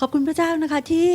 ขอบคุณพระเจ้านะคะที่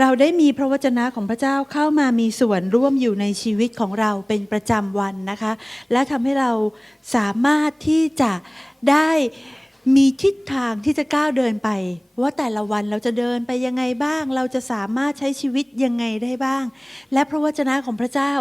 เราได้มีพระวจนะของพระเจ้าเข้ามามีส่วนร่วมอยู่ในชีวิตของเราเป็นประจำวันนะคะ และทำให้เราสามารถที่จะได้มีทิศทางที่จะก้าวเดินไป ว่าแต่ละวันเราจะเดินไปยังไงบ้าง เราจะสามารถใช้ชีวิตยังไงได้บ้าง และพระวจนะของพระเจ้า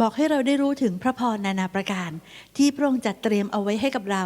บอกให้เราได้รู้ถึงพระพรนานาประการ ที่พระองค์จัดเตรียมเอาไว้ให้กับเรา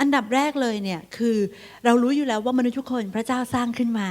อันดับแรกเลยเนี่ยคือเรารู้อยู่แล้วว่ามนุษย์ทุกคนพระเจ้าสร้างขึ้นมา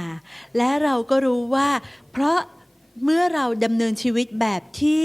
และเราก็รู้ว่า เพราะเมื่อเราดำเนินชีวิตแบบที่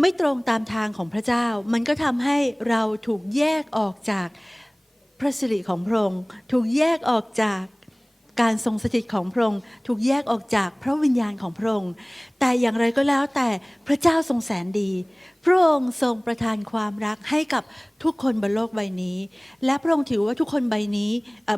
ไม่ตรงตามทางของพระเจ้า มันก็ทำให้เราถูกแยกออกจากพระสิริของพระองค์ถูกแยกออกจาก การทรงสถิตของพระองค์ถูกแยกออกจากพระวิญญาณของพระองค์ แต่อย่างไรก็แล้วแต่พระเจ้าทรงแสนดี พระองค์ทรงประทานความรักให้กับทุกคนบนโลกใบนี้ และพระองค์ถือว่าทุกคนใบนี้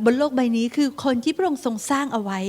บนโลกใบนี้คือคนที่พระองค์ทรงสร้างเอาไว้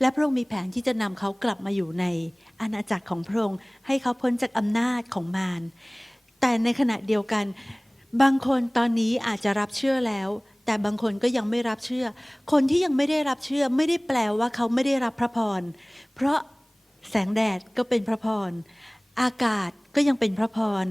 และพระองค์มีแผนที่จะนำเขากลับมาอยู่ในอาณาจักรของพระองค์ ให้เขาพ้นจากอำนาจของมารแต่ในขณะเดียวกัน บางคนตอนนี้อาจจะรับเชื่อแล้ว แต่บางคนก็ยังไม่รับเชื่อ คนที่ยังไม่ได้รับเชื่อไม่ได้แปลว่าเขาไม่ได้รับพระพร เพราะแสงแดดก็เป็นพระพร อากาศก็ยังเป็นพระพร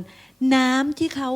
น้ำที่เขา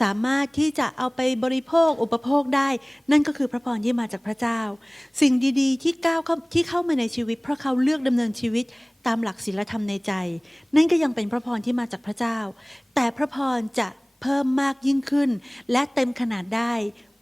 สามารถที่จะเอาไปบริโภคอุปโภคได้ นั่นก็คือพระพรที่มาจากพระเจ้า สิ่งดีๆ ที่ก้าวเข้าที่เข้ามาในชีวิต เพราะเขาเลือกดำเนินชีวิตตามหลักศีลธรรมในใจ นั่นก็ยังเป็นพระพรที่มาจากพระเจ้า แต่พระพรจะเพิ่มมากยิ่งขึ้น และเต็มขนาดได้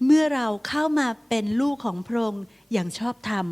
เมื่อเราเข้ามาเป็นลูกของพระองค์อย่างชอบธรรม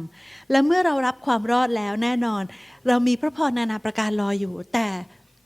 และเมื่อเรารับความรอดแล้วแน่นอน เรามีพระพรนานาประการรออยู่ แต่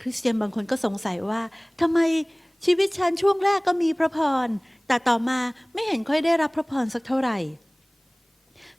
คริสเตียนบางคนก็สงสัยว่าทำไมชีวิตฉันช่วงแรกก็มีพระพร แต่ต่อมาไม่เห็นค่อยได้รับพระพรสักเท่าไหร่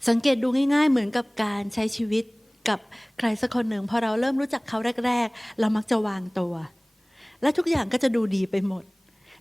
สังเกตดูง่ายๆ เหมือนกับการใช้ชีวิตกับใครสักคนหนึ่งพอเราเริ่มรู้จักเขาแรก ๆ เรามักจะวางตัว และทุกอย่างก็จะดูดีไปหมด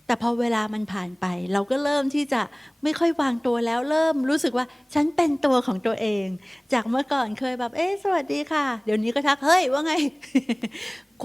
แต่พอเวลามันผ่านไป เราก็เริ่มที่จะไม่ค่อยวางตัวแล้วเริ่มรู้สึกว่าฉันเป็นตัวของตัวเอง จากเมื่อก่อนเคยแบบเอ๊สวัสดีค่ะ เดี๋ยวนี้ก็ทักเฮ้ยว่าไง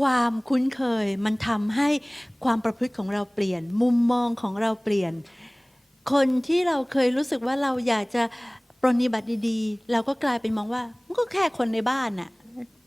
ความคุ้นเคย มันทำให้ความประพฤติของเราเปลี่ยน มุมมองของเราเปลี่ยน คนที่เราเคยรู้สึกว่าเราอยากจะปรนนิบัติดีๆ เราก็กลายเป็นมองว่ามันก็แค่คนในบ้านน่ะ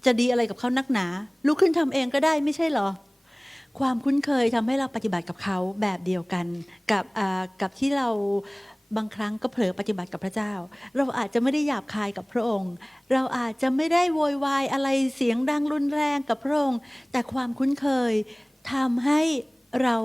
จะดีอะไรกับเขานักหนาลุกขึ้นทำเองก็ได้ไม่ใช่หรอ ความคุ้นเคยทำให้เราปฏิบัติกับเขาแบบเดียวกัน กับอ่ากับที่เราบางครั้งก็เผลอปฏิบัติกับพระเจ้า เราอาจจะไม่ได้หยาบคายกับพระองค์ เราอาจจะไม่ได้โวยวายอะไรเสียงดังรุนแรงกับพระองค์ แต่ความคุ้นเคยทำให้เรา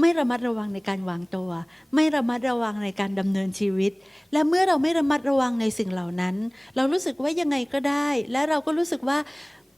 ไม่ระมัดระวังในการวางตัว ไม่ระมัดระวังในการดำเนินชีวิต และเมื่อเราไม่ระมัดระวังในสิ่งเหล่านั้น เรารู้สึกว่ายังไงก็ได้ และเราก็รู้สึกว่า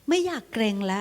ไม่อยากเกรงละ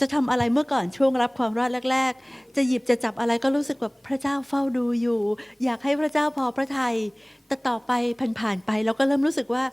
จะทำอะไรเมื่อก่อนช่วงรับความรอดแรก ๆ จะหยิบจะจับอะไรก็รู้สึกแบบพระเจ้าเฝ้าดูอยู่ อยากให้พระเจ้าพอพระทยัยแต่ต่อไปผ่านๆไปเราก็เริ่มรู้สึกว่า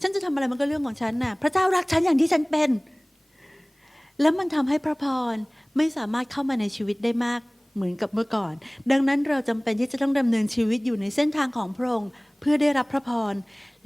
ฉันจะทำอะไรมันก็เรื่องของฉันน่ะ พระเจ้ารักฉันอย่างที่ฉันเป็น แล้วมันทำให้พระพรไม่สามารถเข้ามาในชีวิตได้มากเหมือนกับเมื่อก่อน ดังนั้นเราจำเป็นที่จะต้องดำเนินชีวิตอยู่ในเส้นทางของพระองค์เพื่อได้รับพระพร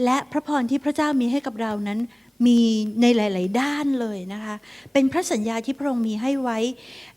และพระพรที่พระเจ้ามีให้กับเรานั้น มีในหลาย ๆ ด้านเลยนะคะ เป็นพระสัญญาที่พระองค์มีให้ไว้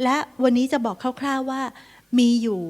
และวันนี้จะบอกคร่าว ๆ ว่ามีอยู่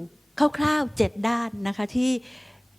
คร่าวๆเจ็ดด้านนะคะที่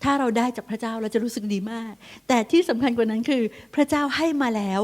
ถ้าเราได้จากพระเจ้าเราจะรู้สึกดีมาก แต่ที่สำคัญกว่านั้นคือ พระเจ้าให้มาแล้ว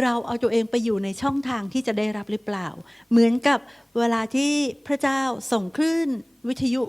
เราเอาตัวเองไปอยู่ในช่องทางที่จะได้รับหรือเปล่า เหมือนกับเวลาที่พระเจ้าส่งคลื่นวิทยุ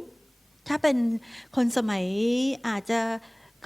ถ้าเป็นคนสมัยอาจจะ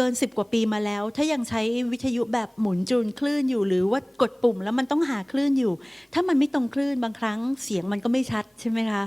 กินสิบกว่าปีมาแล้ว ถ้ายังใช้วิทยุแบบหมุนจูนคลื่นอยู่หรือว่ากดปุ่มแล้วมันต้องหาคลื่นอยู่ ถ้ามันไม่ตรงคลื่นบางครั้งเสียงมันก็ไม่ชัดใช่ไหมคะ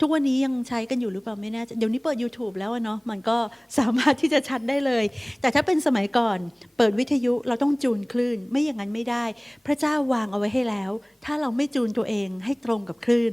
ทุกวันนี้ยังใช้กันอยู่หรือเปล่าไม่แน่เดี๋ยวนี้เปิด YouTube แล้วเนาะมันก็สามารถที่จะชัดได้เลย แต่ถ้าเป็นสมัยก่อนเปิดวิทยุเราต้องจูนคลื่น ไม่อย่างนั้นไม่ได้ พระเจ้าวางเอาไว้ให้แล้ว ถ้าเราไม่จูนตัวเองให้ตรงกับคลื่น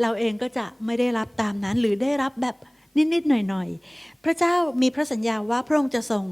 เราเองก็จะไม่ได้รับตามนั้นหรือได้รับแบบ นิดๆหน่อยๆ พระเจ้ามีพระสัญญาว่าพระองค์จะทรง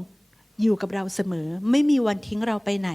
อยู่กับเราเสมอ ไม่มีวันทิ้งเราไปไหน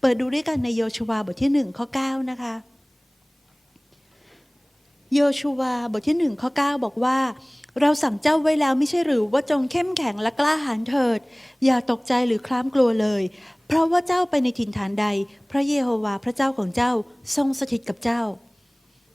เปิดดูด้วยกันในโยชูวาบทที่หนึ่งข้อ9นะคะโยชูวาบทที่หนึ่งข้อ9บอกว่า เราสั่งเจ้าไว้แล้วไม่ใช่หรือว่าจงเข้มแข็งและกล้าหาญเถิด อย่าตกใจหรือคล้ามกลัวเลย เพราะว่าเจ้าไปในถิ่นฐานใด พระเยโฮวาห์พระเจ้าของเจ้าทรงสถิตกับเจ้า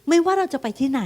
ไม่ว่าเราจะไปที่ไหน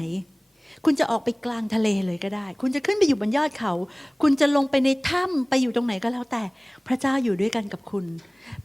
คุณจะออกไปกลางทะเลเลยก็ได้ คุณจะขึ้นไปอยู่บนยอดเขา คุณจะลงไปในถ้ำไปอยู่ตรงไหนก็แล้วแต่ พระเจ้าอยู่ด้วยกันกับคุณ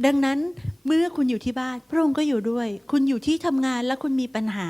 ดังนั้นเมื่อคุณอยู่ที่บ้าน พระองค์ก็อยู่ด้วย คุณอยู่ที่ทำงานและคุณมีปัญหา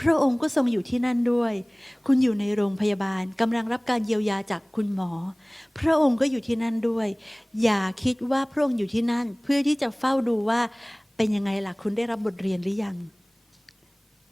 พระองค์ก็ทรงอยู่ที่นั่นด้วย คุณอยู่ในโรงพยาบาลกำลังรับการเยียวยาจากคุณหมอ พระองค์ก็อยู่ที่นั่นด้วย อย่าคิดว่าพระองค์อยู่ที่นั่น เพื่อที่จะเฝ้าดูว่าเป็นยังไงล่ะคุณได้รับบทเรียนหรือยัง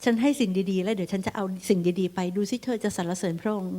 ฉันให้สิ่งดีๆ แล้วเดี๋ยวฉันจะเอาสิ่งดีๆ ไปดูซิเธอจะสรรเสริญพระองค์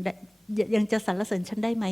ยังจะสรรเสริญฉันได้ไหม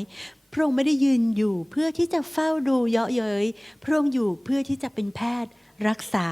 พระองค์ไม่ได้ยืนอยู่เพื่อที่จะเฝ้าดูเยาะเย้ยพระองค์อยู่เพื่อที่จะเป็นแพทย์รักษา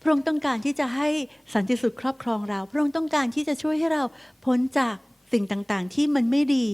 พระองค์ต้องการที่จะให้สันติสุขครอบครองเรา พระองค์ต้องการที่จะช่วยให้เราพ้นจากสิ่งต่างๆ ที่มันไม่ดี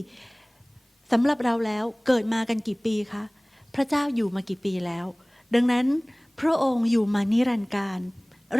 สำหรับเราแล้วเกิดมากันกี่ปีคะพระเจ้าอยู่มากี่ปีแล้ว ดังนั้นพระองค์อยู่มานิรันดร์การ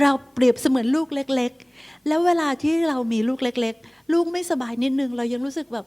เราเปรียบเสมือนลูกเล็ก ๆ แล้วเวลาที่เรามีลูกเล็ก ๆ ลูกไม่สบายนิดนึง เรายังรู้สึกแบบ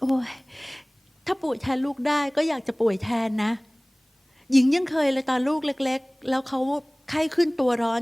โอ้ยถ้าป่วยแทนลูกได้ก็อยากจะป่วยแทนนะ หญิงยังเคยเลยตอนลูกเล็ก ๆ แล้วเขาไข้ขึ้นตัวร้อน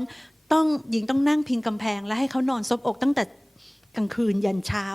ต้องหญิงต้องนั่งพิงกำแพง แล้วให้เขานอนซบอกตั้งแต่กลางคืนยันเช้า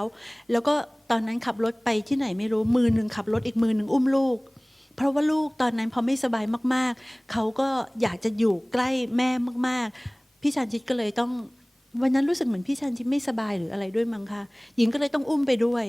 แล้วก็ตอนนั้นขับรถไปที่ไหนไม่รู้มือหนึ่งขับรถอีกมือหนึ่งอุ้มลูก เพราะว่าลูกตอนนั้นพอไม่สบายมากๆ เขาก็อยากจะอยู่ใกล้แม่มากๆ พี่ชันชิตก็เลยต้องวันนั้นรู้สึกเหมือนพี่ชันชิตไม่สบายหรืออะไรด้วยมั้งคะหญิงก็เลยต้องอุ้มไปด้วย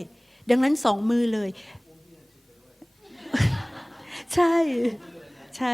ดังนั้นสองมือเลย ใช่ใช่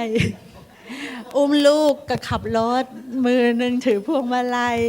อุ้มลูกกับขับรถ มือหนึ่งถือพวงมาลัย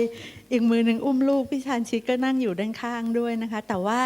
อีกมือหนึ่งอุ้มลูกพี่ชานชิดก็นั่งอยู่ด้านข้างด้วยนะคะ แต่ว่า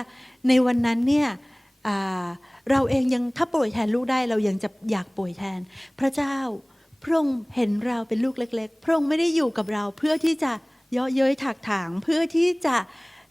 ในวันนั้นเนี่ยเราเองยังถ้าป่วยแทนลูกได้เรายังจะอยากป่วยแทน พระเจ้า พระองค์เห็นเราเป็นลูกเล็ก ๆ พระองค์ไม่ได้อยู่กับเราเพื่อที่จะเยาะเย้ยถักถางเพื่อที่จะ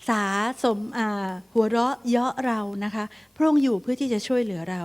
สาสมาหัวเราะเยาะเรานะคะ พระองค์อยู่เพื่อที่จะช่วยเหลือเรา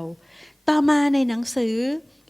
ต่อมาในหนังสือ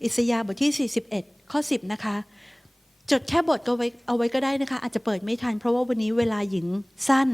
อิสยาห์บทที่ 41 ข้อ 10 นะคะ จดแค่บทก็ไว้เอาไว้ก็ได้นะคะ อาจจะเปิดไม่ทัน เพราะว่าวันนี้เวลาหญิงสั้น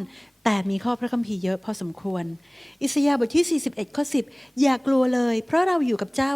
แต่มีข้อพระคัมภีร์เยอะพอสมควร อิสยาห์บทที่ 41 ข้อ 10 อย่ากลัวเลย เพราะเราอยู่กับเจ้า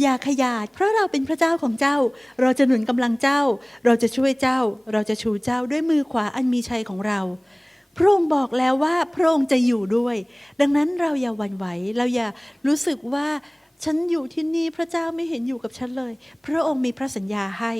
อย่าขยาด เพราะเราเป็นพระเจ้าของเจ้า เราจะหนุนกำลังเจ้า เราจะช่วยเจ้า เราจะชูเจ้าด้วยมือขวาอันมีชัยของเราพระองค์บอกแล้วว่าพระองค์จะอยู่ด้วย ดังนั้นเราอย่าหวั่นไหว เราอย่ารู้สึกว่า ฉันอยู่ที่นี่พระเจ้าไม่เห็นอยู่กับฉันเลย พระองค์มีพระสัญญาให้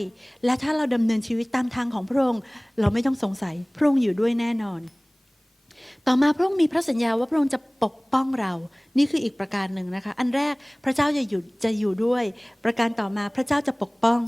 และถ้าเราดำเนินชีวิตตามทางของพระองค์ เราไม่ต้องสงสัยพระองค์อยู่ด้วยแน่นอน ต่อมาพระองค์มีพระสัญญาว่าพระองค์จะปกป้องเรา นี่คืออีกประการหนึ่งนะคะ อันแรกพระเจ้าจะอยู่จะอยู่ด้วย ประการต่อมาพระเจ้าจะปกป้อง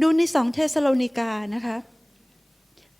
ดูในสองเทสโลนิกานะคะ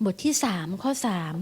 บทที่สามข้อสาม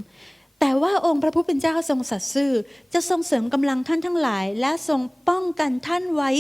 แต่ว่าองค์พระผู้เป็นเจ้าทรงสัตย์ซื่อ จะทรงเสริมกำลังท่านทั้งหลาย และทรงป้องกันท่านไว้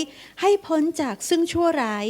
ให้พ้นจากซึ่งชั่วร้าย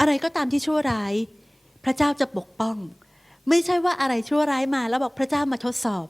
อะไรก็ตามที่ชั่วร้าย พระเจ้าจะปกป้อง ไม่ใช่ว่าอะไรชั่วร้ายมา แล้วบอกพระเจ้ามาทดสอบ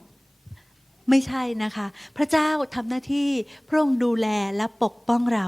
ไม่ใช่นะคะ พระเจ้าทำหน้าที่พระองค์ดูแลและปกป้องเรา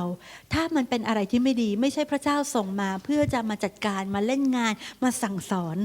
ถ้ามันเป็นอะไรที่ไม่ดี ไม่ใช่พระเจ้าส่งมา เพื่อจะมาจัดการมาเล่นงานมาสั่งสอน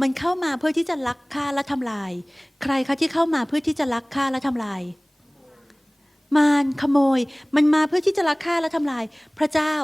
มันเข้ามาเพื่อที่จะลักฆ่าและทำลาย ใครคะที่เข้ามาเพื่อที่จะลักฆ่าและทำลาย มารขโมย มันมาเพื่อที่จะลักฆ่าและทำลาย พระเจ้า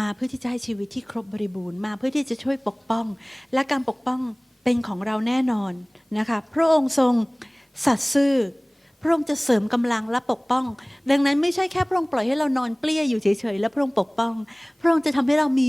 มาเพื่อที่จะให้ชีวิตที่ครบบริบูรณ์ มาเพื่อที่จะช่วยปกป้อง และการปกป้องเป็นของเราแน่นอนนะคะพระองค์ทรงสัตย์ซื่อ พระองค์จะเสริมกำลังและปกป้อง ดังนั้นไม่ใช่แค่พระองค์ปล่อยให้เรานอนเปลี้ยอยู่เฉยๆ แล้วพระองค์ปกป้อง พระองค์จะทำให้เรามี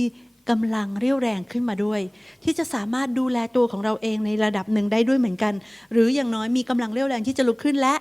กำลังเรี่ยวแรงขึ้นมาด้วย ที่จะสามารถดูแลตัวของเราเองในระดับหนึ่งได้ด้วยเหมือนกัน หรืออย่างน้อยมีกำลังเรี่ยวแรงที่จะลุกขึ้นและ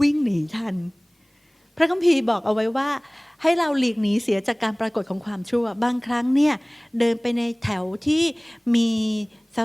วิ่งหนีทัน พระคัมภีร์บอกเอาไว้ว่า ให้เราหลีกหนีเสียจากการปรากฏของความชั่ว บางครั้งเนี่ยเดินไปในแถวที่มี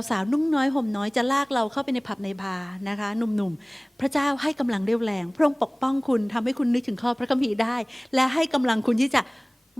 สาวๆนุ่งน้อยห่มน้อยจะลากเราเข้าไปในผับในบาร์นะคะหนุ่มๆ พระเจ้าให้กำลังเรี่ยวแรง พระองค์ปกป้องคุณทำให้คุณนึกถึงข้อพระคัมภีร์ได้ และให้กำลังคุณที่จะ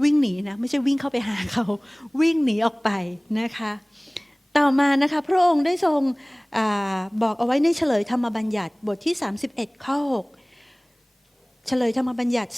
วิ่งหนีนะไม่ใช่วิ่งเข้าไปหาเขาวิ่งหนีออกไปนะคะ ต่อมานะคะพระองค์ได้ทรงอบอกเอาไว้ในเฉลยธรรมบัญญัติบทที่ 31 ข้อ 6 เฉลยธรรมบัญญัติ 31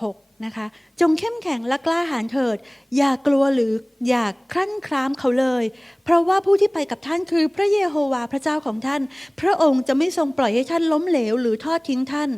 6 นะคะ จงเข้มแข็งและกล้าหาญเถิด อย่ากลัวหรืออย่าครั่นครามเขาเลย เพราะว่าผู้ที่ไปกับท่านคือพระเยโฮวาห์พระเจ้าของท่าน พระองค์จะไม่ทรงปล่อยให้ท่านล้มเหลวหรือทอดทิ้งท่าน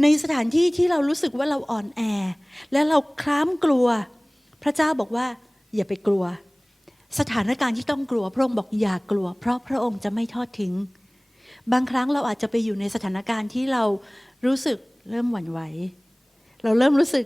ในสถานที่ที่เรารู้สึกว่าเราอ่อนแอ และเราคล้ามกลัว พระเจ้าบอกว่า อย่าไปกลัว สถานการณ์ที่ต้องกลัว พระองค์บอกอย่ากลัว เพราะพระองค์จะไม่ทอดทิ้ง บางครั้งเราอาจจะไปอยู่ในสถานการณ์ที่เรารู้สึกเริ่มหวั่นไหว เราเริ่มรู้สึก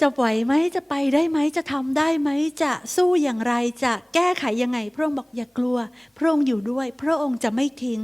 จะไหวไหมจะไปได้ไหมจะทำได้ไหมจะสู้อย่างไรจะแก้ไขยังไง พระองค์บอกอย่ากลัว พระองค์อยู่ด้วย พระองค์จะไม่ทิ้ง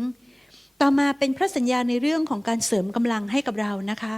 ต่อมาเป็นพระสัญญาในเรื่องของการเสริมกำลังให้กับเรานะคะ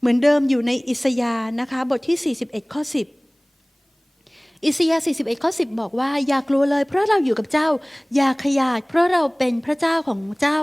เหมือนเดิมอยู่ในอิสยาห์นะคะบทที่ 41 ข้อ 10อิสยาห์41 ข้อ 10 บอกว่าอย่ากลัวเลย เพราะเราอยู่กับเจ้า อย่าขยาด เพราะเราเป็นพระเจ้าของเจ้า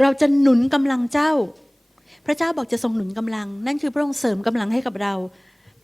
เราจะหนุนกำลังเจ้า พระเจ้าบอกจะทรงหนุนกำลัง นั่นคือพระองค์เสริมกำลังให้กับเรา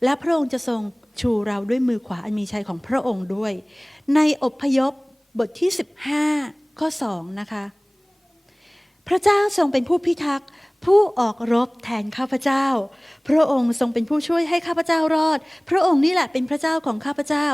และพระองค์จะทรงชูเราด้วยมือขวาอันมีชัยของพระองค์ด้วย ในอพยพบทที่ 15 ข้อ 2 นะคะ พระเจ้าทรงเป็นผู้พิทักษ์ผู้ออกรบแทนข้าพเจ้า พระองค์ทรงเป็นผู้ช่วยให้ข้าพเจ้ารอด พระองค์นี่แหละเป็นพระเจ้าของข้าพเจ้า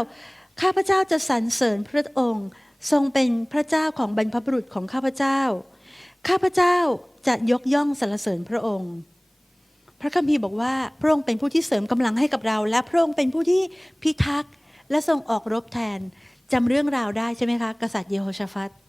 ข้าพเจ้าจะสรรเสริญพระองค์ ทรงเป็นพระเจ้าของบรรพบุรุษของข้าพเจ้า ข้าพเจ้าจะยกย่องสรรเสริญพระองค์ พระคัมภีร์บอกว่าพระองค์เป็นผู้ที่เสริมกำลังให้กับเรา และพระองค์เป็นผู้ที่พิทักษ์และทรงออกรบแทนจำเรื่องราวได้ใช่ไหมคะ กษัตริย์เยโฮชาฟัต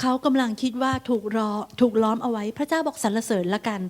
เขากำลังคิดว่าถูกรอถูกล้อมเอาไว้ พระเจ้าบอกสรรเสริญละกัน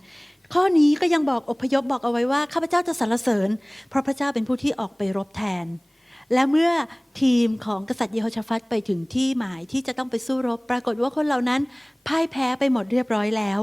ข้อนี้ก็ยังบอกอพยพบอกเอาไว้ว่าข้าพเจ้าจะสรรเสริญ เพราะพระเจ้าเป็นผู้ที่ออกไปรบแทน และเมื่อทีมของกษัตริย์เยโฮชาฟัตไปถึงที่หมายที่จะต้องไปสู้รบ ปรากฏว่าคนเหล่านั้นพ่ายแพ้ไปหมดเรียบร้อยแล้ว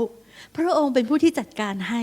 พระองค์เป็นผู้ที่จัดการให้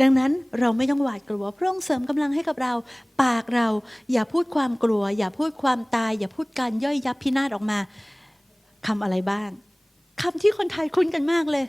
ดังนั้นเราไม่ต้องหวาดกลัว พระองค์เสริมกำลังให้กับเรา ปากเรา อย่าพูดความกลัว อย่าพูดความตาย อย่าพูดการย่อยยับพินาศออกมาคำอะไรบ้าง คำที่คนไทยคุ้นกันมากเลย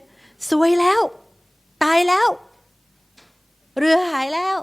สวยแล้ว ตายแล้ว เรือหายแล้ว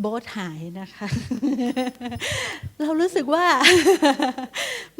โบ๊ทหายนะคะ เรารู้สึกว่า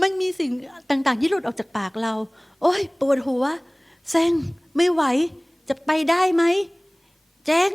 มันมีสิ่งต่าง ๆ ที่หลุดออกจากปากเรา โอ้ยปวดหัวเซ็งไม่ไหว จะไปได้ไหมเจ๊ง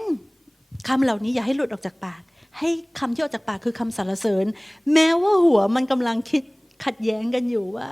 คำเหล่านี้อย่าให้หลุดออกจากปาก ให้คำที่ออกจากปากคือคำสรรเสริญ แม้ว่าหัวมันกำลังคิดขัดแย้งกันอยู่ว่า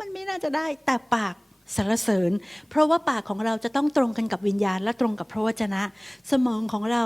มันไม่น่าจะได้แต่ปากสรรเสริญ เพราะว่าปากของเราจะต้องตรงกันกับวิญญาณและตรงกับพระวจนะ สมองของเรา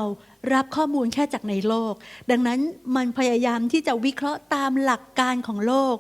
รับข้อมูลแค่จากในโลก ดังนั้นมันพยายามที่จะวิเคราะห์ตามหลักการของโลก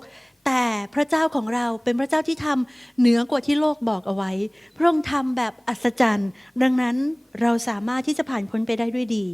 แต่พระเจ้าของเราเป็นพระเจ้าที่ทำเหนือกว่าที่โลกบอกเอาไว้ พระองค์ทำแบบอัศจรรย์ ดังนั้นเราสามารถที่จะผ่านพ้นไปได้ด้วยดี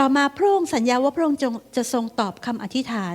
ต่อมาพระองค์สัญญาว่าพระองค์จะทรงตอบคำอธิษฐาน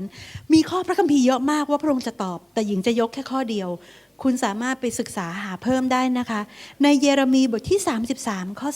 มีข้อพระคัมภีร์เยอะมากว่าพระองค์จะตอบ แต่หญิงจะยกแค่ข้อเดียว คุณสามารถไปศึกษาหาเพิ่มได้นะคะ ในเยเรมีบทที่ 33 ข้อ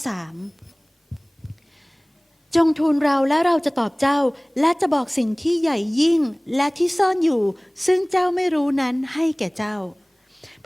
3 จงทูลเราและเราจะตอบเจ้า และจะบอกสิ่งที่ใหญ่ยิ่งและที่ซ่อนอยู่ ซึ่งเจ้าไม่รู้นั้นให้แก่เจ้า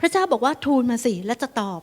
พระเจ้าบอกว่าทูลมาสิและจะตอบ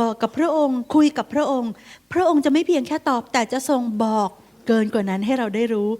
บอกกับพระองค์ คุยกับพระองค์ พระองค์จะไม่เพียงแค่ตอบแต่จะทรงบอก เกินกว่านั้นให้เราได้รู้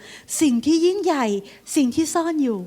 สิ่งที่ยิ่งใหญ่สิ่งที่ซ่อนอยู่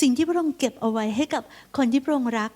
สิ่งที่พระองค์เก็บเอาไว้ให้กับคนที่พระองค์รัก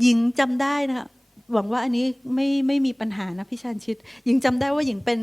หญิงจำได้นะคะ หวังว่าอันนี้ไม่ไม่มีปัญหานะพี่ชานชิตหญิงจำได้ว่าหญิงเป็น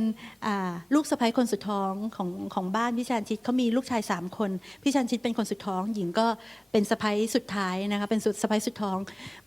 ลูกสะใภ้คนสุดท้องของของบ้านพี่ชานชิตเขามีลูกชายสามคนพี่ชานชิตเป็นคนสุดท้อง หญิงก็เป็นสะใภ้สุดท้ายนะคะเป็นสุดสะใภ้สุดท้อง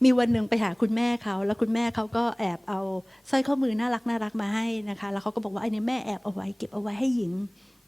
มีวันหนึ่งไปหาคุณแม่เขาแล้วคุณแม่เขาก็แอบเอาสร้อยข้อมือน่ารักน่ารักมาให้นะคะแล้วเขาก็บอกว่าไอ้นี่แม่แอบเอาไว้เก็บเอาไว้ให้หญิง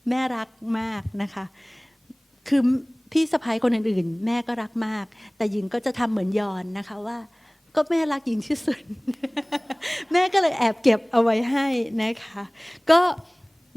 แม่รักมากนะคะ คือพี่สะพ้ายคนอื่นๆ แม่ก็รักมาก แต่หญิงก็จะทำเหมือนยอนนะคะว่า ก็แม่รักหญิงที่สุด แม่ก็เลยแอบเก็บเอาไว้ให้นะคะ ก็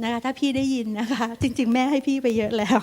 นะคะถ้าพี่ได้ยินนะคะ จริง ๆ แม่ให้พี่ไปเยอะแล้ว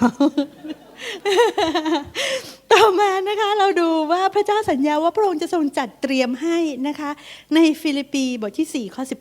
ต่อมานะคะเราดูว่าพระเจ้าสัญญาว่าพระองค์จะทรงจัดเตรียมให้นะคะ ในฟิลิปปีบทที่ 4 ข้อ 19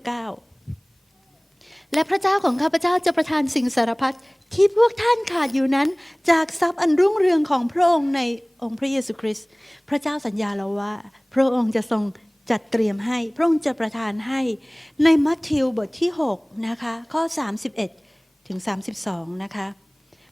และพระเจ้าของข้าพเจ้าจะประทานสิ่งสารพัดที่พวกท่านขาดอยู่นั้น จากทรัพย์อันรุ่งเรืองของพระองค์ในองค์พระเยซูคริสต์พระเจ้าสัญญาเราว่า พระองค์จะทรงจัดเตรียมให้ พระองค์จะประทานให้ ในมัทธิวบทที่6นะคะข้อ 31 ถึง 32 นะคะ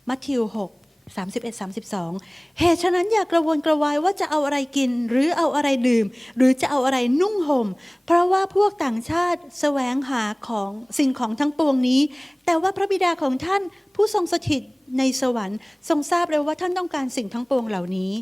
มัทธิว 6 31 32 เหตุฉะนั้นอย่ากระวนกระวายว่าจะเอาอะไรกิน หรือเอาอะไรดื่ม หรือจะเอาอะไรนุ่งห่ม เพราะว่าพวกต่างชาติแสวงหาของสิ่งของทั้งปวงนี้ แต่ว่าพระบิดาของท่านผู้ทรงสถิตในสวรรค์ ทรงทราบเลยว่าท่านต้องการสิ่งทั้งปวงเหล่านี้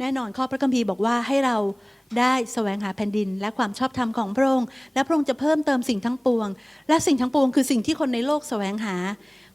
แน่นอนข้อพระคัมภีร์บอกว่าให้เรา ได้แสวงหาแผ่นดิน และความชอบธรรมของพระองค์ และพระองค์จะเพิ่มเติมสิ่งทั้งปวง และสิ่งทั้งปวงคือสิ่งที่คนในโลกแสวงหา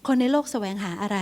คนในโลกแสวงหาอะไร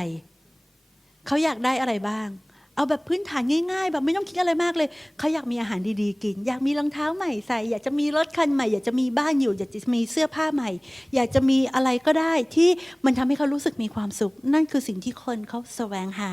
เขาอยากได้อะไรบ้าง เอาแบบพื้นฐานง่ายๆ แบบไม่ต้องคิดอะไรมากเลย เขาอยากมีอาหารดีๆกิน อยากมีรองเท้าใหม่ใส่ อยากจะมีรถคันใหม่ อยากจะมีบ้านอยู่ อยากจะมีเสื้อผ้าใหม่ อยากจะมีอะไรก็ได้ที่มันทำให้เขารู้สึกมีความสุข นั่นคือสิ่งที่คนเขาแสวงหา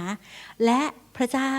และพระเจ้า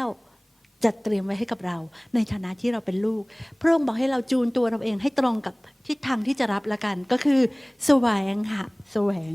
จัดเตรียมไว้ให้กับเรา ในฐานะที่เราเป็นลูก พระองค์บอกให้เราจูนตัวเราเองให้ตรงกับทิศทางที่จะรับละกัน ก็คือแสวงหาแสวง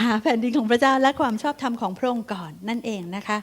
หาแผ่นดินของพระเจ้าและความชอบธรรมของพระองค์ก่อนนั่นเองนะคะ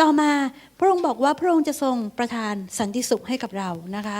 ต่อมาพระองค์บอกว่าพระองค์จะทรงประทานสันติสุขให้กับเรานะคะ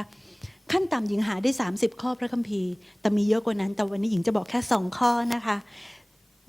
ขั้นต่ำหญิงหาได้ 30 ข้อพระคัมภีร์ แต่มีเยอะกว่านั้น แต่วันนี้หญิงจะบอกแค่ 2 ข้อนะคะ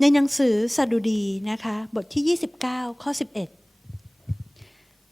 ในหนังสือสดุดีนะคะ บทที่ 29 ข้อ 11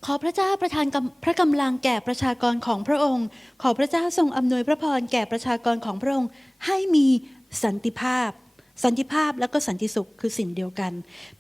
ขอพระเจ้าประทานพระกำลังแก่ประชากรของพระองค์ ขอพระเจ้าทรงอำนวยพระพรแก่ประชากรของพระองค์ ให้มีสันติภาพ สันติภาพแล้วก็สันติสุขคือสิ่งเดียวกัน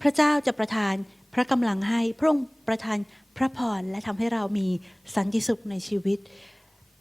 พระเจ้าจะประทานพระกำลังให้พระองค์ประทานพระพรและทำให้เรามีสันติสุขในชีวิต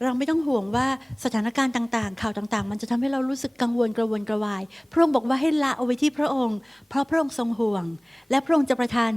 เราไม่ต้องห่วงว่าสถานการณ์ต่างๆ ข่าวต่างๆ มันจะทำให้เรารู้สึกกังวลกระวนกระวาย พระองค์บอกว่าให้ละเอาไว้ที่พระองค์ เพราะพระองค์ทรงห่วง และพระองค์จะประทาน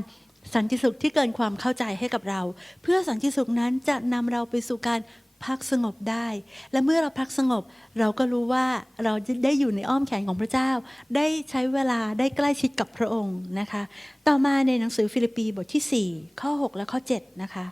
สันติสุขที่เกินความเข้าใจให้กับเรา เพื่อสันติสุขนั้นจะนำเราไปสู่การพักสงบได้ และเมื่อเราพักสงบ เราก็รู้ว่าเราได้อยู่ในอ้อมแขนของพระเจ้า ได้ใช้เวลาได้ใกล้ชิดกับพระองค์นะคะ ต่อมาในหนังสือฟิลิปปีบทที่ 4 ข้อ 6 และข้อ 7 นะคะ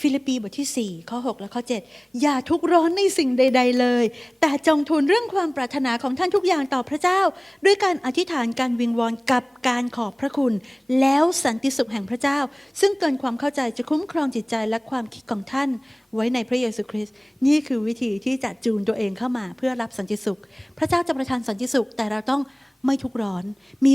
ฟิลิปปีบทที่ 4 ข้อ 6 และข้อ 7 อย่าทุกร้อนในสิ่งใด ๆ เลย แต่จงทูลเรื่องความปรารถนาของท่านทุกอย่างต่อพระเจ้า ด้วยการอธิษฐานการวิงวอนกับการขอบพระคุณ แล้วสันติสุขแห่งพระเจ้า ซึ่งเกินความเข้าใจจะคุ้มครองจิตใจและความคิดของท่าน ไว้ในพระเยซูคริสต์นี่คือวิธีที่จะจูนตัวเองเข้ามาเพื่อรับสันติสุข พระเจ้าจะประทานสันติสุข แต่เราต้องไม่ทุกร้อน มี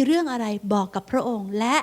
เรื่องอะไรบอกกับพระองค์และ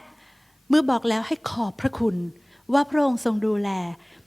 เมื่อบอกแล้วให้ขอบพระคุณว่าพระองค์ทรงดูแล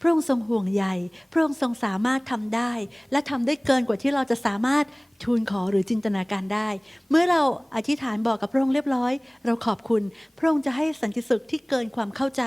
พระองค์ทรงห่วงใยพระองค์ทรงสามารถทำได้ และทำได้เกินกว่าที่เราจะสามารถทูลขอหรือจินตนาการได้ เมื่อเราอธิษฐานบอกกับพระองค์เรียบร้อย เราขอบคุณ พระองค์จะให้สันติสุขที่เกินความเข้าใจ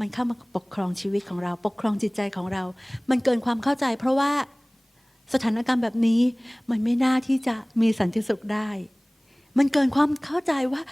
มันเข้ามาปกครองชีวิตของเรา ปกครองจิตใจของเรา มันเกินความเข้าใจ เพราะว่าสถานการณ์แบบนี้มันไม่น่าที่จะมีสันติสุขได้ มันเกินความเข้าใจว่า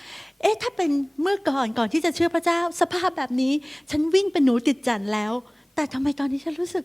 เอ๊ะ ถ้าเป็นเมื่อก่อนก่อนที่จะเชื่อพระเจ้า สภาพแบบนี้ ฉันวิ่งเป็นหนูติดจันแล้ว แต่ทำไมตอนนี้ฉันรู้สึก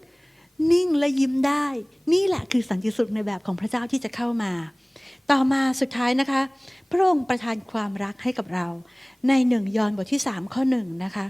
นิ่งและยิ้มได้ นี่แหละคือสันติสุขในแบบของพระเจ้าที่จะเข้ามา ต่อมาสุดท้ายนะคะ พระองค์ประทานความรักให้กับเรา ในหนึ่งยอห์นบทที่ 3 ข้อหนึ่งนะคะ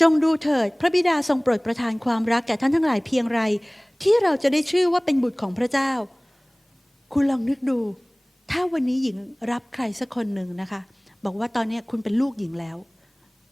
จงดูเถิดพระบิดาทรงโปรดประทานความรักแก่ท่านทั้งหลายเพียงไร ที่เราจะได้ชื่อว่าเป็นบุตรของพระเจ้า คุณลองนึกดู ถ้าวันนี้หญิงรับใครสักคนหนึ่งนะคะ บอกว่าตอนนี้คุณเป็นลูกหญิงแล้ว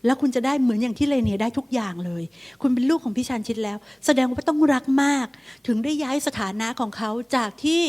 แล้วคุณจะได้เหมือนอย่างที่เลเนียได้ทุกอย่างเลย คุณเป็นลูกของพี่ชานชิดแล้ว แสดงว่าต้องรักมาก ถึงได้ย้ายสถานะของเขาจากที่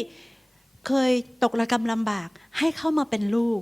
เคยตกระกำลำบากให้เข้ามาเป็นลูก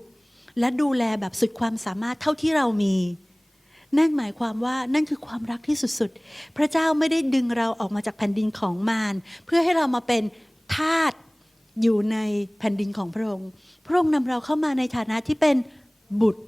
และดูแลแบบสุดความสามารถเท่าที่เรามี นั่นหมายความว่านั่นคือความรักที่สุดๆ พระเจ้าไม่ได้ดึงเราออกมาจากแผ่นดินของมารเพื่อให้เรามาเป็นทาสอยู่ในแผ่นดินของพระองค์ พระองค์นำเราเข้ามาในฐานะที่เป็นบุตร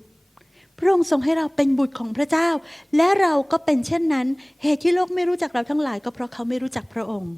พระองค์ทรงให้เราเป็นบุตรของพระเจ้า และเราก็เป็นเช่นนั้น เหตุที่โลกไม่รู้จักเราทั้งหลายก็เพราะเขาไม่รู้จักพระองค์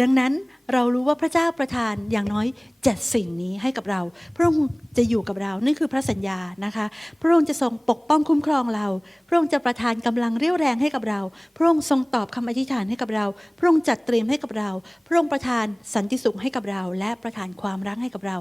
ดังนั้นเรารู้ว่าพระเจ้าประทานอย่างน้อยเจ็ดสิ่งนี้ให้กับเรา พระองค์จะอยู่กับเรานั่คือพระสัญญานะคะ พระองค์จะทรงปกป้องคุ้มครองเรา พระองค์จะประทานกำลังเรี่ยวแรงให้กับเรา พระองค์ทรงตอบคำอธิษฐานให้กับเรา พระองค์จัดเตรียมให้กับเรา พระองค์ประทานสันติสุขให้กับเรา และประทานความรักให้กับเรา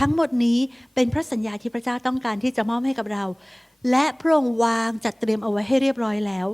ทั้งหมดนี้เป็นพระสัญญาที่พระเจ้าต้องการที่จะมอบให้กับเรา และพระองค์วางจัดเตรียมเอาไว้ให้เรียบร้อยแล้ว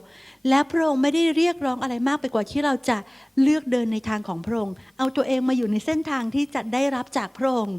และพระองค์ไม่ได้เรียกร้องอะไรมากไปกว่าที่เราจะเลือกเดินในทางของพระองค์ เอาตัวเองมาอยู่ในเส้นทางที่จะได้รับจากพระองค์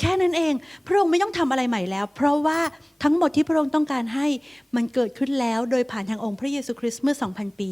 แค่นั้นเอง พระองค์ไม่ต้องทำอะไรใหม่แล้ว เพราะว่าทั้งหมดที่พระองค์ต้องการให้มันเกิดขึ้นแล้ว โดยผ่านทางองค์พระเยซูคริสต์เมื่อ 2,000 ปี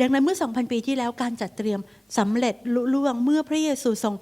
ดังนั้นเมื่อ 2,000 ปีที่แล้วการจัดเตรียมสำเร็จลุล่วงเมื่อพระเยซูทรง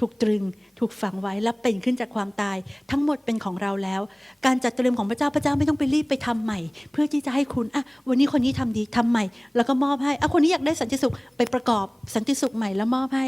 ถูกตรึง ถูกฝังไว้และเป็นขึ้นจากความตาย ทั้งหมดเป็นของเราแล้ว การจัดเตรียมของพระเจ้าพระเจ้าไม่ต้องไปรีบไปทำใหม่ เพื่อที่จะให้คุณอะวันนี้คนนี้ทำดีทำใหม่ แล้วก็มอบให้อะคนนี้อยากได้สันติสุขไปประกอบสันติสุขใหม่แล้วมอบให้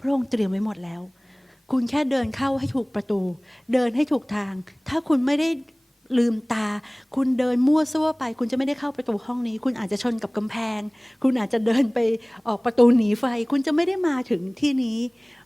พระองค์เตรียมไว้หมดแล้ว คุณแค่เดินเข้าให้ถูกประตู เดินให้ถูกทาง ถ้าคุณไม่ได้ ลืมตา คุณเดินมั่วซั่วไป คุณจะไม่ได้เข้าประตูห้องนี้ คุณอาจจะชนกับกำแพง คุณอาจจะเดินไปออกประตูหนีไฟ คุณจะไม่ได้มาถึงที่นี้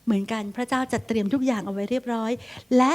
เหมือนกันพระเจ้าจัดเตรียมทุกอย่างเอาไว้เรียบร้อย และ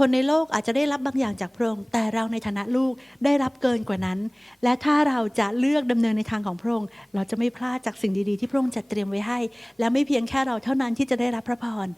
คนในโลกอาจจะได้รับบางอย่างจากพระองค์ แต่เราในฐานะลูกได้รับเกินกว่านั้น และถ้าเราจะเลือกดำเนินในทางของพระองค์ เราจะไม่พลาดจากสิ่งดีๆ ที่พระองค์จัดเตรียมไว้ให้ และไม่เพียงแค่เราเท่านั้นที่จะได้รับพระพร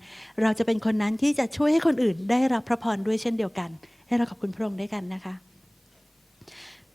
เราจะเป็นคนนั้นที่จะช่วยให้คนอื่นได้รับพระพรด้วยเช่นเดียวกัน ให้เราขอบคุณพระองค์ด้วยกันนะคะ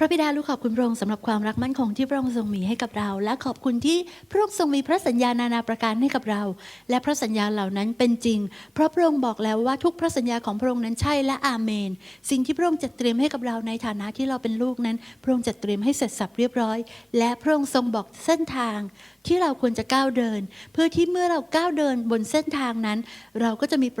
พระบิดาลูกขอบคุณพระองค์สำหรับความรักมั่นคงที่พระองค์ทรงมีให้กับเรา และขอบคุณที่พระองค์ทรงมีพระสัญญานานาประการให้กับเรา และพระสัญญาเหล่านั้นเป็นจริง เพราะพระองค์บอกแล้วว่าทุกพระสัญญาของพระองค์นั้นใช่และอาเมน สิ่งที่พระองค์จัดเตรียมให้กับเราในฐานะที่เราเป็นลูกนั้น พระองค์จัดเตรียมให้เสร็จสับเรียบร้อย และพระองค์ทรงบอกเส้นทางที่เราควรจะก้าวเดิน เพื่อที่เมื่อเราก้าวเดินบนเส้นทางนั้น เราก็จะมีป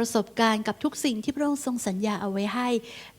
ระสบการณ์กับทุกสิ่งที่พระองค์ทรงสัญญาเอาไว้ให้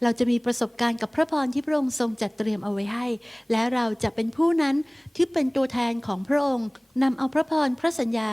เราจะมีประสบการณ์กับพระพรที่พระองค์ทรงจัดเตรียมเอาไว้ให้ และเราจะเป็นผู้นั้นที่เป็นตัวแทนของพระองค์นำเอาพระพรพระสัญญา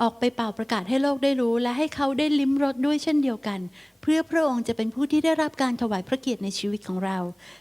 ออกไปเป่าประกาศให้โลกได้รู้ และให้เขาได้ลิ้มรสด้วยเช่นเดียวกัน เพื่อพระองค์จะเป็นผู้ที่ได้รับการถวายพระเกียรติในชีวิตของเรา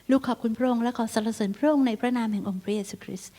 ลูกขอบคุณพระองค์และขอสรรเสริญพระองค์ในพระนามแห่งองค์พระเยซูคริสต์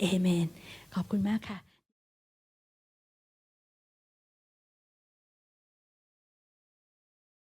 เอเมน ขอบคุณมากค่ะ